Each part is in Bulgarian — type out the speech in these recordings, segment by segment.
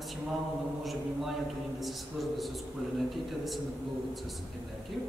максимално да може вниманието ни да се свързва с коленете и те да се напълват с енергия.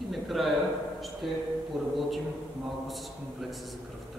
И накрая ще поработим малко с комплекса за кръвта.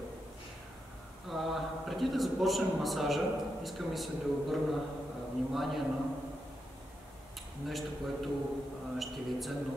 А, преди да започнем масажа, искам и се да обърна а, внимание на нещо, което а, ще ви е ценно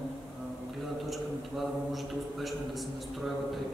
от гледна точка на това да можете успешно да се настроявате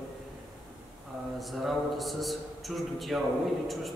а, за работа с чуждо тяло или чужд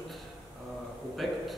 обект.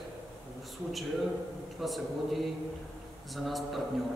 В случая това се води за нас партньор.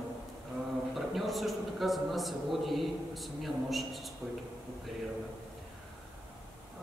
Партньор също така за нас се води и самия нож, с който оперираме.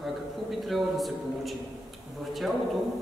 Какво би трябвало да се получи? В тялото,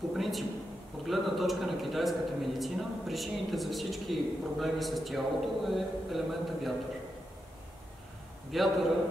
по принцип, от гледна точка на китайската медицина, причините за всички проблеми с тялото е елемента вятър. Вятъра,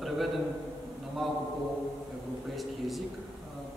преведен на малко по-европейски язик,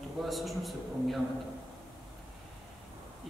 това всъщност е промяната.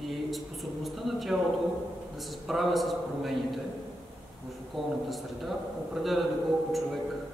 И способността на тялото да се справя с промените в околната среда определя доколко човек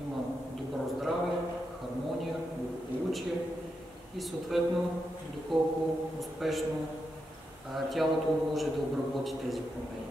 има добро здраве, хармония, благополучие и съответно доколко успешно тялото може да обработи тези промени.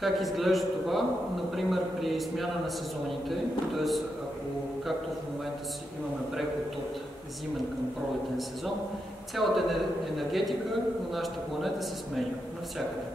Как изглежда това? Например, при смяна на сезоните, т.е. ако както в момента си имаме преход от зимен към пролетен сезон, цялата енергетика на нашата планета се сменя навсякъде.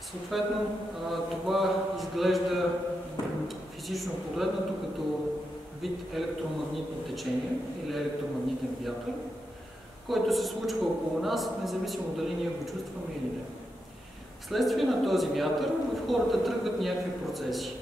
Съответно, това изглежда физично погледнато като вид електромагнитно течение или електромагнитен вятър, който се случва около нас, независимо дали ние го чувстваме или не. Вследствие на този вятър в хората тръгват някакви процеси.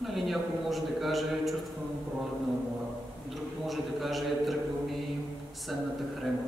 Нали, някой може да каже, чувствам пролетна умора. Друг може да каже, тръгва ми сенната хрема.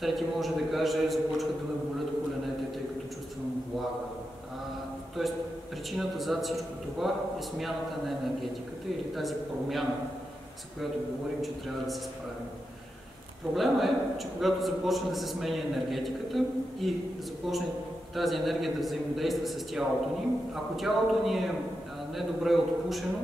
Трети може да каже, започват да ме болят коленете, тъй като чувствам влага. Тоест, причината за всичко това е смяната на енергетиката или тази промяна, за която говорим, че трябва да се справим. Проблема е, че когато започне да се сменя енергетиката и започне тази енергия да взаимодейства с тялото ни, ако тялото ни е недобре отпушено,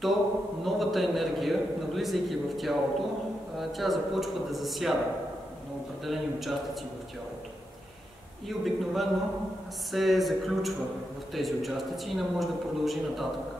то новата енергия, навлизайки в тялото, тя започва да засяда на определени участъци в тялото. И обикновено се заключва в тези участъци и не може да продължи нататък.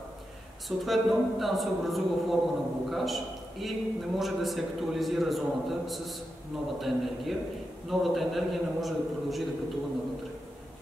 Съответно, там се образува форма на блокаж и не може да се актуализира зоната с новата енергия. Новата енергия не може да продължи да пътува навътре.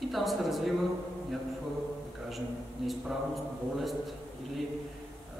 И там се развива някаква, да кажем, неизправност, болест или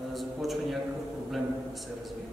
а, започва някакъв проблем да се развива.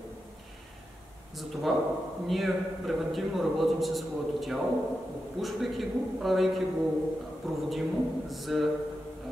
Затова ние превентивно работим със своето тяло, отпушвайки го, правейки го проводимо за а,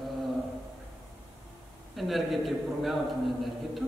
енергията и промяната на енергията,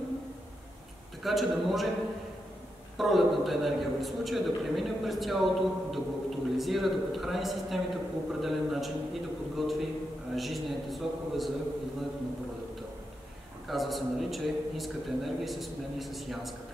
така че да може пролетната енергия в случая да премине през тялото, да го актуализира, да подхрани системите по определен начин и да подготви жизнените сокове за идването на пролетта. Казва се, нали, че инската енергия се смени с янската.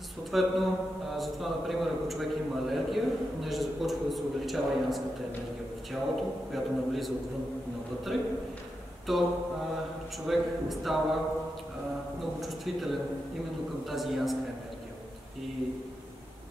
Съответно, затова, например, ако човек има алергия, понеже започва да се увеличава янската енергия в тялото, която навлиза отвън навътре, то а, човек става а, много чувствителен именно към тази янска енергия. И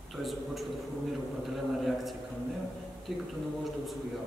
той започва да формира определена реакция към нея, тъй като не може да освоява.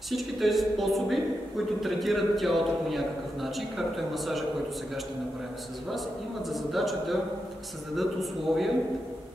Всички тези способи, които третират тялото по някакъв начин, както е масажа, който сега ще направим с вас, имат за задача да създадат условия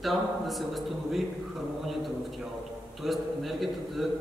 там да се възстанови хармонията в тялото. Тоест енергията да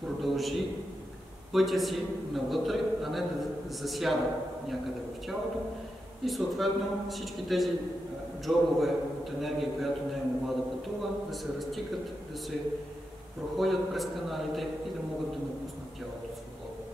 продължи пътя си навътре, а не да засяда някъде в тялото. И съответно всички тези джобове от енергия, която не е могла да пътува, да се разтикат, да се проходят през каналите и да могат да напуснат тялото свободно.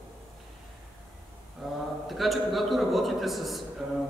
Така че, когато работите с а,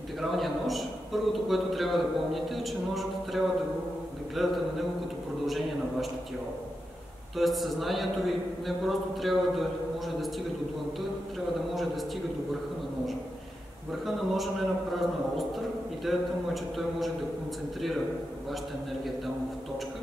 интегралния нож, първото, което трябва да помните е, че ножът трябва да, го, да гледате на него като продължение на вашето тяло. Тоест съзнанието ви не просто трябва да може да стига до длънта, трябва да може да стига до върха на ножа. Върха на ножа не е на празна остър. Идеята му е, че той може да концентрира вашата енергия там в точка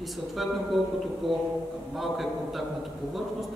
и съответно колкото по-малка е контактната повърхност,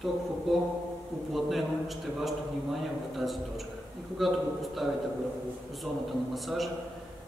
толкова по-уплътнено ще е вашето внимание в тази точка. И когато го поставите върху зоната на масажа,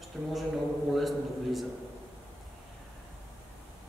ще може много по-лесно да влиза.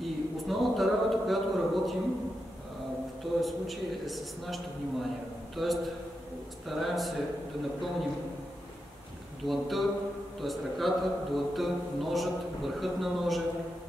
И основната работа, която работим в този случай е с нашето внимание. Тоест, стараем се да напълним дланта, т.е. ръката, дланта, ножът, върхът на ножа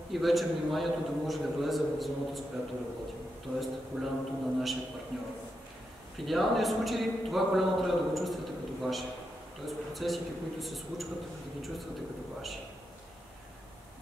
и вече вниманието да може да влезе в зоната, с която работим, т.е. коляното на нашия партньор. В идеалния случай това коляно трябва да го чувствате като ваше. Т.е. процесите, които се случват, да ги чувствате като ваши.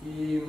И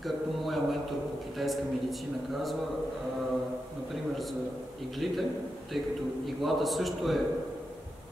както моя ментор по китайска медицина казва, а, например за иглите, тъй като иглата също е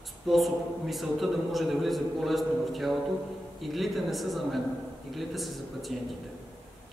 способ мисълта да може да влиза по-лесно в тялото, иглите не са за мен, иглите са за пациентите.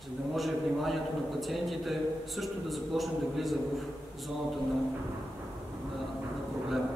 За да може вниманието на пациентите също да започне да влиза в зоната на, на, на проблема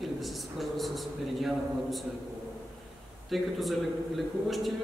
или да се свързва с меридиана, който се лекува. Тъй като за лекуващия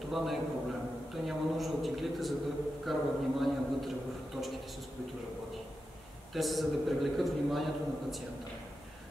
това не е проблем. Той няма нужда от иглите, за да вкарва внимание вътре в точките, с които работи. Те са за да привлекат вниманието на пациента.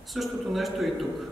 Същото нещо е и тук.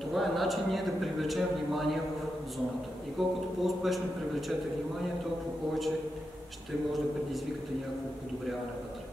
Това е начин ние да привлечем внимание в зоната. И колкото по-успешно привлечете внимание, толкова повече ще може да предизвикате някакво подобряване вътре.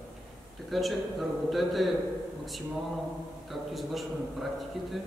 Така че работете максимално, както извършваме практиките,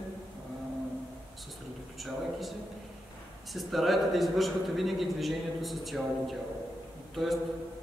съсредоточавайки се, се старайте да извършвате винаги движението с цялото тяло. Тоест,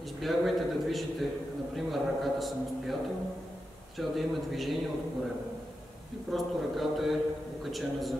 избягвайте да движите, например, ръката самостоятелно, трябва да има движение от корема. И просто ръката е окачена за,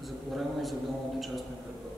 за корема и за долната част на гърба.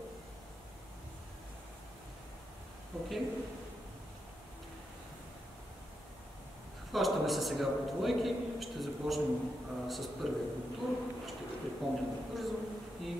Окей? Okay? Хващаме се сега по двойки. Ще започнем а, с първия контур. Ще го припомням бързо и